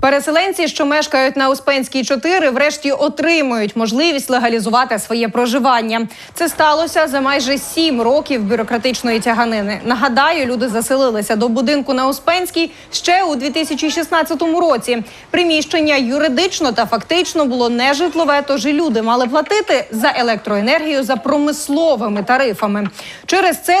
Переселенці, що мешкають на Успенській 4, врешті отримують можливість легалізувати своє проживання. Це сталося за майже сім років бюрократичної тяганини. Нагадаю, люди заселилися до будинку на Успенській ще у 2016 році. Приміщення юридично та фактично було нежитлове, тож і люди мали платити за електроенергію за промисловими тарифами. Через це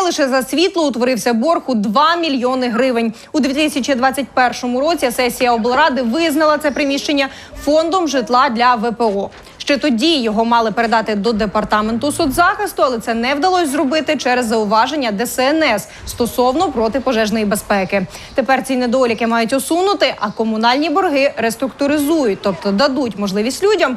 лише за світло утворився борг у 2 мільйони гривень. У 2021 році сесія облради визнала це приміщення фондом житла для ВПО. Ще тоді його мали передати до департаменту соцзахисту, але це не вдалося зробити через зауваження ДСНС стосовно протипожежної безпеки. Тепер ці недоліки мають усунути, а комунальні борги реструктуризують, тобто дадуть можливість людям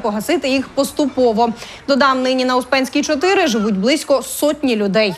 погасити їх поступово. Додам нині на Успенській 4 живуть близько сотні людей.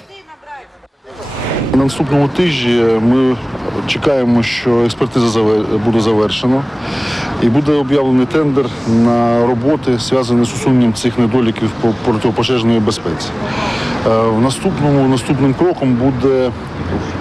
На наступному тижні ми чекаємо, що експертиза буде завершена. І буде об'явлений тендер на роботи, зв'язані з усуненням цих недоліків по протипожежної безпеці. Е, В наступному наступним кроком буде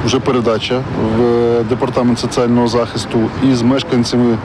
вже передача в департамент соціального захисту. І з мешканцями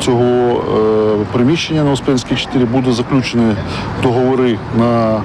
цього е, приміщення на Успенській 4 будуть заключені договори на е,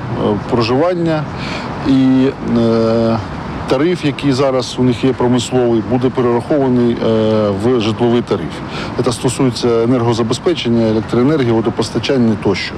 проживання. І Тариф, який зараз у них є промисловий, буде перерахований е, в житловий тариф. Це стосується енергозабезпечення, електроенергії, водопостачання тощо.